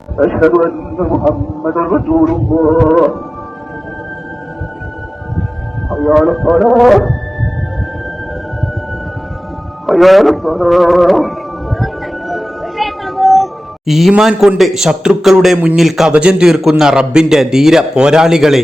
أشهد أن محمدا رسول الله حي على الصلاة حي على الصلاة ഈമാൻ കൊണ്ട് ശത്രുക്കളുടെ മുന്നിൽ കവചം തീർക്കുന്ന റബ്ബിന്റെ ധീര പോരാളികളെ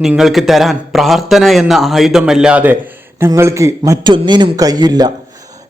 നിങ്ങൾക്ക് തരാൻ പ്രാർത്ഥന എന്ന ആയുധമല്ലാതെ ഞങ്ങൾക്ക് മറ്റൊന്നിനും കഴിയില്ല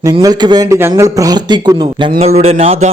നിങ്ങൾക്ക് വേണ്ടി ഞങ്ങൾ പ്രാർത്ഥിക്കുന്നു ഞങ്ങളുടെ നാഥ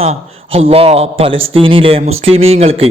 അള്ളാ പലസ്തീനിലെ മുസ്ലിമീങ്ങൾക്ക്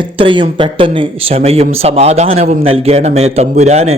എത്രയും പെട്ടെന്ന് ക്ഷമയും സമാധാനവും നൽകണമേ തമ്പുരാനെ.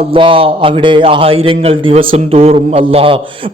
അള്ളാ അവിടെ ആയിരങ്ങൾ ദിവസം തോറും അള്ളാ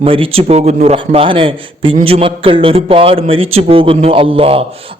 മരിച്ചു പോകുന്നു. റഹ്മാനെ പിഞ്ചുമക്കൾ ഒരുപാട് മരിച്ചു പോകുന്നു. അള്ളാ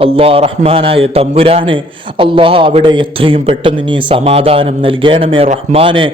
അള്ളാ റഹ്മാനായ തമ്പുരാനെ അള്ളാ അവിടെ എത്രയും പെട്ടെന്ന് നീ സമാധാനം നൽകണമേ റഹ്മാനെ.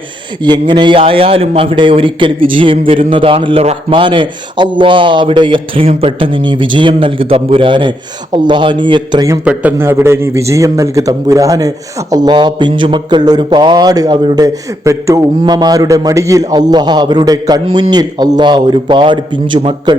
എങ്ങനെയായാലും അവിടെ ഒരിക്കൽ വിജയം വരുന്നതാണല്ലോ റഹ്മാനെ. അള്ളാ അവിടെ എത്രയും പെട്ടെന്ന് നീ വിജയം നൽകു തമ്പുരാനെ. അള്ളാ നീ എത്രയും പെട്ടെന്ന് അവിടെ നീ വിജയം നൽകു തമ്പുരാനെ. അള്ളാ പിഞ്ചുമക്കൾ ഒരുപാട് അവരുടെ പെറ്റോ ഉമ്മമാരുടെ മടിയിൽ അള്ളാഹ അവരുടെ കൺമുന്നിൽ അള്ളാഹ ഒരുപാട് പിഞ്ചു മക്കൾ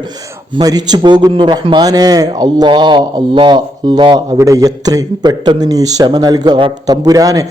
മരിച്ചു പോകുന്നു റഹ്മാനെ. അള്ളാ അള്ളാ അള്ളാ അവിടെ എത്രയും പെട്ടെന്ന് നീ ക്ഷമ നൽകുക തമ്പുരാനെ.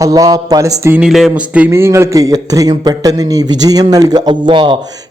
അള്ളാ പലസ്തീനിലെ മുസ്ലിമീങ്ങൾക്ക് എത്രയും പെട്ടെന്ന് നീ വിജയം നൽകുക അള്ളാ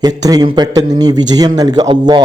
എത്രയും പെട്ടെന്ന് നീ വിജയം നൽകുക അള്ളാ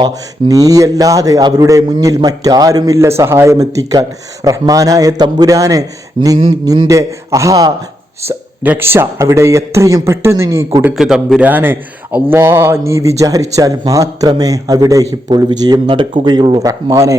നീയല്ലാതെ അവരുടെ മുന്നിൽ മറ്റാരുമില്ല സഹായം എത്തിക്കാൻ റഹ്മാനായ തമ്പുരാനെ നിൻ നിന്റെ ആ രക്ഷ അവിടെ എത്രയും പെട്ടെന്ന് നീ കൊടുക്ക് തമ്പുരാനെ. അള്ളാ നീ വിചാരിച്ചാൽ മാത്രമേ അവിടെ ഇപ്പോൾ വിജയം നടക്കുകയുള്ളൂ റഹ്മാനെ.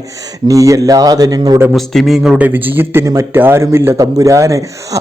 നീയല്ലാതെ ഞങ്ങളുടെ മുസ്ലിമീങ്ങളുടെ വിജയത്തിന് മറ്റാരുമില്ല തമ്പുരാനെ.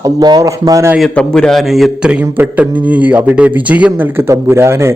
അള്ളാ റഹ്മാനായ തമ്പുരാനെ എത്രയും പെട്ടെന്ന് നീ അവിടെ വിജയം നൽകു തമ്പുരാനെ.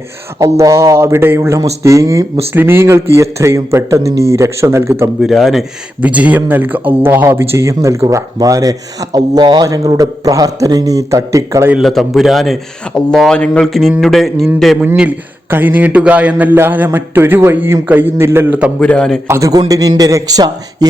അള്ളാ അവിടെയുള്ള മുസ്ലിമീ മുസ്ലിമീങ്ങൾക്ക് എത്രയും പെട്ടെന്ന് നീ രക്ഷ നൽകു തമ്പുരാനെ. വിജയം നൽകു അള്ളാ വിജയം നൽകു റഹ്മാനെ. അള്ളാ ഞങ്ങളുടെ പ്രാർത്ഥന നീ തട്ടിക്കളയില്ല തമ്പുരാനെ. അള്ളാ ഞങ്ങൾക്ക് നിന്നുടെ നിന്റെ മുന്നിൽ കൈനീട്ടുക എന്നല്ലാതെ മറ്റൊരു വഴിയും കഴിയുന്നില്ലല്ലോ തമ്പുരാന്. അതുകൊണ്ട് നിന്റെ രക്ഷ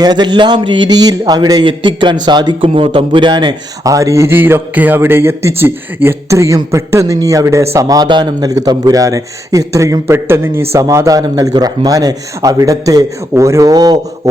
ഏതെല്ലാം രീതിയിൽ അവിടെ എത്തിക്കാൻ സാധിക്കുമോ തമ്പുരാനെ? ആ രീതിയിലൊക്കെ അവിടെ എത്തിച്ച് എത്രയും പെട്ടെന്ന് നീ അവിടെ സമാധാനം നൽകു തമ്പുരാനെ. എത്രയും പെട്ടെന്ന് നീ സമാധാനം നൽകു റഹ്മാനെ. അവിടത്തെ ഓരോ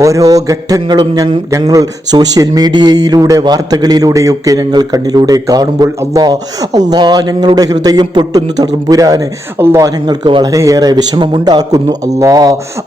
ഓരോ ഘട്ടങ്ങളും ഞങ്ങൾ ഞങ്ങൾ സോഷ്യൽ മീഡിയയിലൂടെ വാർത്തകളിലൂടെയൊക്കെ ഞങ്ങൾ കണ്ണിലൂടെ കാണുമ്പോൾ അള്ളാ അള്ളാ ഞങ്ങളുടെ ഹൃദയം പൊട്ടുന്നു തമ്പുരാനെ. അള്ളാ ഞങ്ങൾക്ക് വളരെയേറെ വിഷമമുണ്ടാക്കുന്നു. അല്ലാ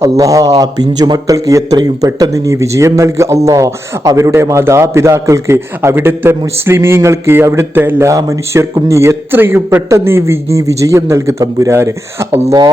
അല്ലാ ആ പിഞ്ചുമക്കൾക്ക് എത്രയും പെട്ടെന്ന് നീ വിജയം നൽകുക അല്ലാ അവരുടെ മാതാപിതാക്കൾക്ക് അവിടുത്തെ മുസ്ലിമീങ്ങൾക്ക് അവിടുത്തെ എല്ലാ മനുഷ്യർക്കും നീ എത്രയും പെട്ടെന്ന് നീ വിജയം നൽകു തമ്പുരാരെ അല്ലാ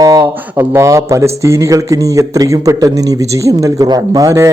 അല്ലാ പലസ്തീനികൾക്ക് നീ എത്രയും പെട്ടെന്ന് നീ വിജയം നൽകു റഹ്മാനെ.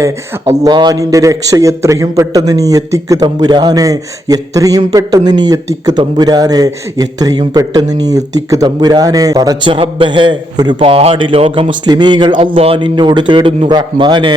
അള്ളാ നിന്റെ രക്ഷ എത്രയും പെട്ടെന്ന് നീ എത്തിക്ക് തമ്പുരാനെ. എത്രയും പെട്ടെന്ന് നീ എത്തിക്ക് തമ്പുരാനെ. എത്രയും പെട്ടെന്ന് നീ എത്തിക്ക് തമ്പുരാനെ. പടച്ച റബ്ബേ ഒരുപാട് ലോക മുസ്ലിമീങ്ങൾ അള്ളാ നിന്നോട് തേടുന്നു റഹ്മാനെ.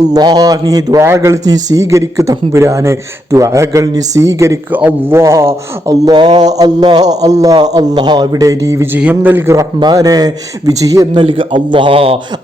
അള്ളാഹ് നീ ദ്വാകൾ നീ സ്വീകരിക്കു തമ്പുരാനെ. ദ്വാകൾ നീ സ്വീകരിക്കു അള്ളാ അള്ളാ അള്ളാ അള്ളാ അള്ളാ ഇവിടെ നീ വിജയം നൽകു റഹ്മാനെ. വിജയം നൽകു അള്ളാ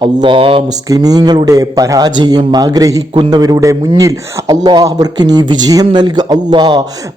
അള്ളാ മുസ്ലിമീങ്ങളുടെ പരാജയം ആഗ്രഹിക്കുന്നവരുടെ മുന്നിൽ അള്ളാ അവർക്ക് നീ വിജയം നൽകു അള്ളാ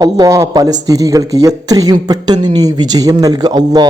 അള്ളാ പലസ്തീനികൾക്ക് എത്രയും പെട്ടെന്ന് നീ വിജയം നൽകു അള്ളാ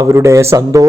അവരുടെ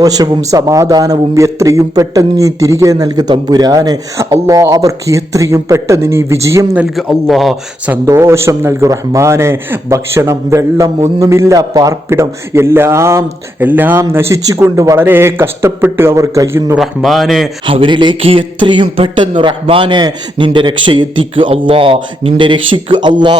സന്തോഷവും സമാധാനവും എത്രയും പെട്ടെന്ന് നീ തിരികെ നൽകു തമ്പുരാനെ. അള്ളാ അവർക്ക് എത്രയും പെട്ടെന്ന് നീ വിജയം നൽകു. അള്ളാ സന്തോഷം നൽകു റഹ്മാനെ. ഭക്ഷണം വെള്ളം ഒന്നുമില്ല പാർപ്പിടം എല്ലാം എല്ലാം നശിച്ചുകൊണ്ട് വളരെ കഷ്ടപ്പെട്ട് അവർ കഴിയുന്നു റഹ്മാനെ. അവരിലേക്ക് എത്രയും പെട്ടെന്ന് റഹ്മാനെ നിന്റെ രക്ഷ എത്തിക്ക് അള്ളാ നിന്റെ രക്ഷിക്ക് അള്ളാ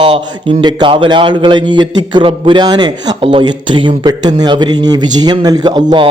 നിന്റെ കാവലാളുകളെ നീ എത്തിക്ക് റബ്ബുരാനെ. അള്ളാ എത്രയും പെട്ടെന്ന് അവരിൽ നീ വിജയം നൽകുക അള്ളാ.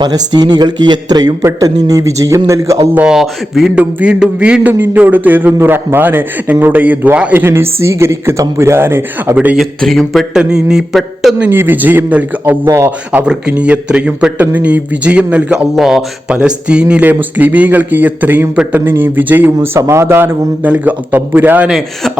പലസ്തീനികൾക്ക് എത്രയും പെട്ടെന്ന് നീ വിജയം നൽകുക അള്ളാ വീണ്ടും വീണ്ടും വീണ്ടും നിന്നോട് തേടുന്നു റഹ്മാനെ. ഞങ്ങളുടെ ഈ ദ്വാരനെ സ്വീകരിക്ക് തമ്പുരാനെ. അവിടെ എത്രയും പെട്ടെന്ന് നീ പെട്ടെന്ന് നീ വിജയം നൽകുക അള്ളാ അവർക്ക് നീ എത്രയും പെട്ടെന്ന് നീ വിജയം നൽകുക അള്ളാ പലസ്തീനിലെ മുസ്ലിമീങ്ങൾക്ക് എത്രയും പെട്ടെന്ന് നീ വിജയവും സമാധാനവും നൽകുക തമ്പുരാനെ.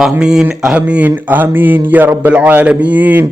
അമീൻ അമീൻ അമീൻ യാ റബ്ബൽ ആലമീൻ.